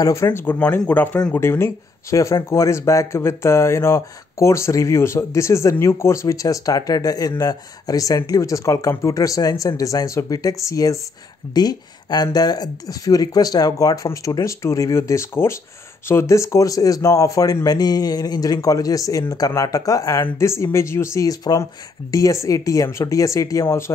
Hello friends, good morning, good afternoon, good evening. So your friend Kumar is back with uh, you know course review. So this is the new course which has started in uh, recently, which is called Computer Science and Design. So BTech CSD, and there a few requests I have got from students to review this course. So this course is now offered in many engineering colleges in Karnataka and this image you see is from DSATM. So DSATM also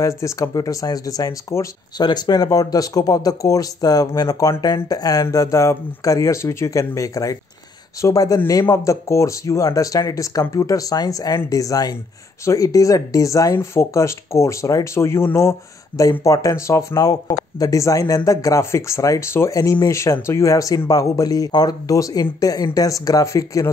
has this computer science designs course. So I'll explain about the scope of the course, the you know, content and the careers which you can make, right? So by the name of the course, you understand it is computer science and design. So it is a design focused course, right? So you know the importance of now the design and the graphics right? So animation. So you have seen bahubali or those int- intense graphic you know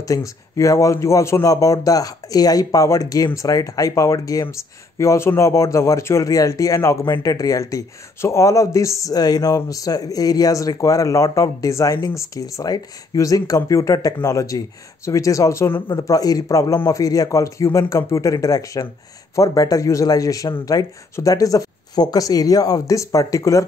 things. You have all you also know about the ai powered games right? High powered games. You also know about the virtual reality and augmented reality. So all of these uh, you know areas require a lot of designing skills right? Using computer technology. So which is also the problem of area called human computer interaction for better utilization right? So that is the focus area of this particular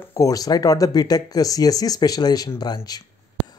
course, right, or the BTech uh, CSE specialization branch.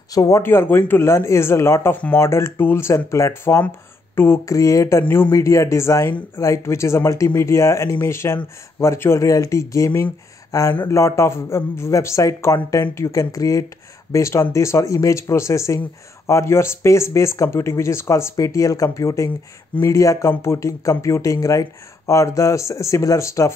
So what you are going to learn is a lot of model tools and platform to create a new media design, right, which is a multimedia animation, virtual reality, gaming, and lot of um, website content you can create based on this or image processing or your space based computing which is called spatial computing media computing computing right? Or the similar stuff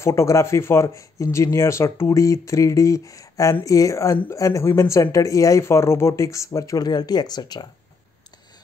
photography for engineers or 2d 3d and a and, and human centered ai for robotics virtual reality etc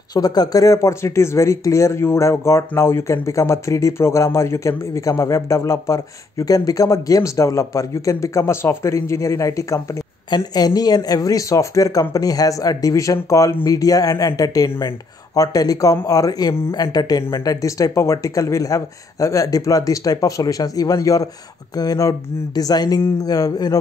so the career opportunity is very clear. You would have got now you can become a 3d programmer you can become a web developer you can become a games developer you can become a software engineer in it company and any and every software company has a division called media and entertainment or telecom or um, entertainment right? This type of vertical will have uh, uh, deploy this type of solutions. Even your you know designing uh, you know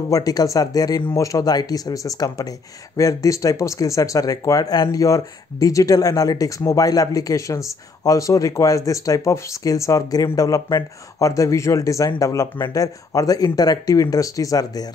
verticals are there in most of the IT services company where this type of skill sets are required. And your digital analytics mobile applications also requires this type of skills or game development or the visual design development or the interactive industries are there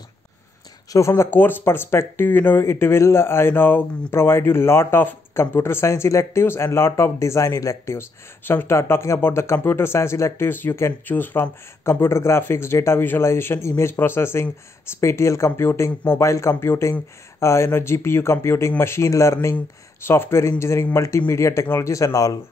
so from the course perspective you know it will uh, you know provide you lot of computer science electives and lot of design electives. So i'm start talking about the computer science electives you can choose from computer graphics data visualization image processing spatial computing mobile computing uh, you know gpu computing machine learning software engineering multimedia technologies and all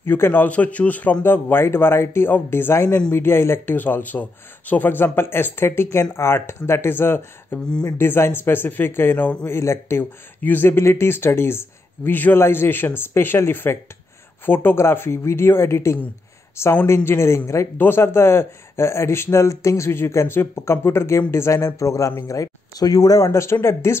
you can also choose from the wide variety of design and media electives also. So for example aesthetic and art that is a mm, design specific you know elective. Usability studies visualization special effect photography video editing sound engineering right? Those are the uh, additional things which you can see computer game design and programming right so you would have understood that this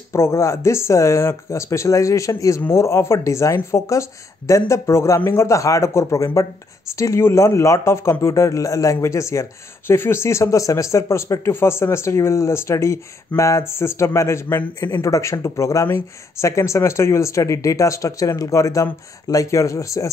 program this uh, specialization is more of a design focus than the programming or the hardcore programming. But still you learn lot of computer languages here. So if you see of the semester perspective first semester you will study math system management in introduction to programming. Second semester you will study data structure and algorithm like your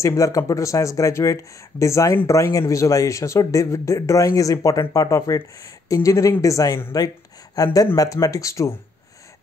similar computer science graduate design drawing and visualization. So drawing is important part of it. Engineering design right? And then mathematics too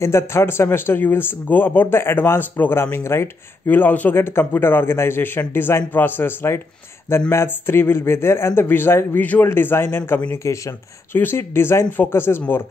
in the third semester you will go about the advanced programming right? You will also get computer organization design process right? Then maths 3 will be there and the visual design and communication. So you see design focuses more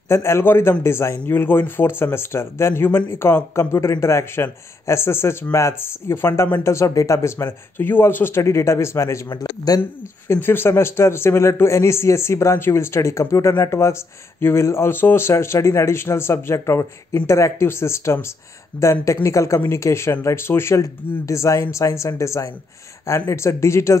then algorithm design you will go in fourth semester. Then human computer interaction ssh maths your fundamentals of database management so you also study database management. Then in fifth semester similar to any csc branch you will study computer networks. You will also study an additional subject of interactive systems then technical communication right social design science and design. And it's a digital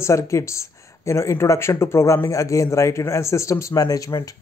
circuits you know introduction to programming again right you know and systems management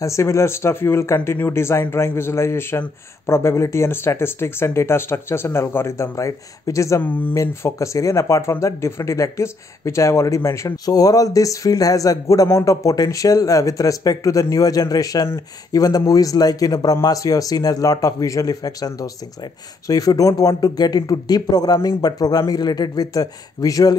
and similar stuff you will continue design drawing visualization probability and statistics and data structures and algorithm right? Which is the main focus area. And apart from that different electives which i have already mentioned. So overall this field has a good amount of potential uh, with respect to the newer generation. Even the movies like you know brahmas you have seen a lot of visual effects and those things right? So if you don't want to get into deep programming but programming related with uh, visual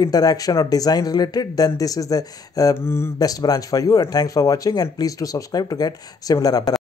interaction or design related then this is the uh, best branch for you. Thanks for watching and please do subscribe to get similar updates